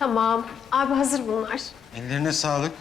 Tamam. Abi hazır bunlar. Ellerine sağlık.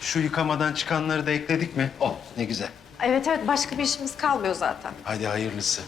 Şu yıkamadan çıkanları da ekledik mi? Oh ne güzel. Evet evet başka bir işimiz kalmıyor zaten. Hadi hayırlısı.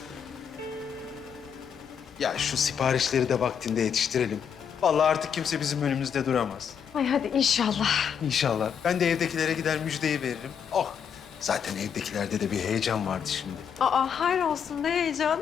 Ya şu siparişleri de vaktinde yetiştirelim. Vallahi artık kimse bizim önümüzde duramaz. Ay hadi inşallah. İnşallah. Ben de evdekilere gider müjdeyi veririm. Oh. Zaten evdekilerde de bir heyecan vardı şimdi. Aa hayır olsun ne heyecan.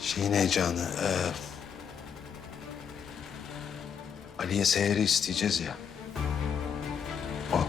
Şeyin heyecanı. E... Ali'ye seyri isteyeceğiz ya. Oh.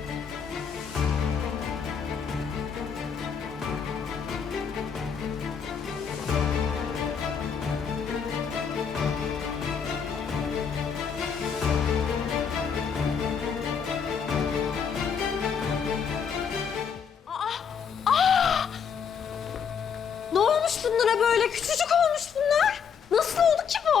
Ne olmuş bunlara böyle? Küçücük olmuş bunlar. Nasıl oldu ki bu?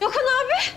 Gökhan abi.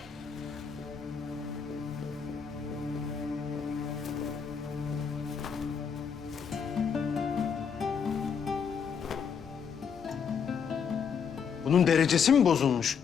Bunun derecesi mi bozulmuş?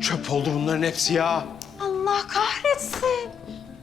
Çöp oldu bunların hepsi ya. Allah kahretsin.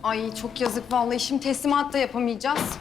Ay çok yazık vallahi şimdi teslimat da yapamayacağız.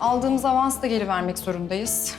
Aldığımız avansı da geri vermek zorundayız.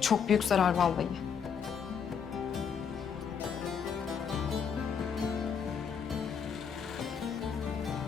Çok büyük zarar vallahi.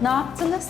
Ne yaptınız?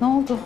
Ne oldu?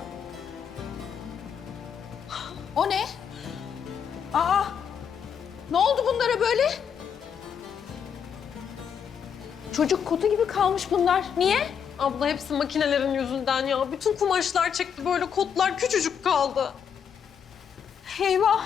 O ne? Aa! Ne oldu bunlara böyle? Çocuk kotu gibi kalmış bunlar. Niye? Abla hepsi makinelerin yüzünden ya. Bütün kumaşlar çekti böyle kotlar küçücük kaldı. Eyvah!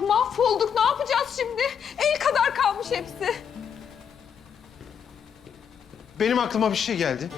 Mahvolduk. Ne yapacağız şimdi? El kadar kalmış hepsi. Benim aklıma bir şey geldi.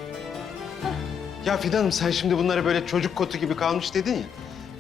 Ya Fidan'ım sen şimdi bunlara böyle çocuk kotu gibi kalmış dedin ya.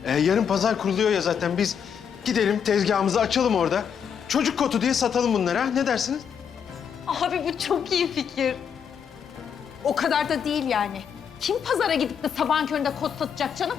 Ee, yarın pazar kuruluyor ya zaten biz gidelim tezgahımızı açalım orada. Çocuk kotu diye satalım bunları ha ne dersiniz? Abi bu çok iyi fikir. O kadar da değil yani. Kim pazara gidip de sabahın köründe kot satacak canım?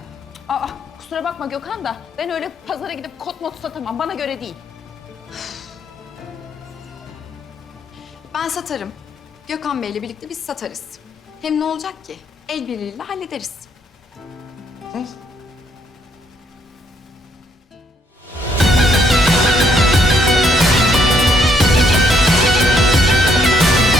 Aa, kusura bakma Gökhan da ben öyle pazara gidip kot mot satamam. Bana göre değil. Ben satarım. Gökhan Bey'le birlikte biz satarız. Hem ne olacak ki? El birliğiyle hallederiz. Hı?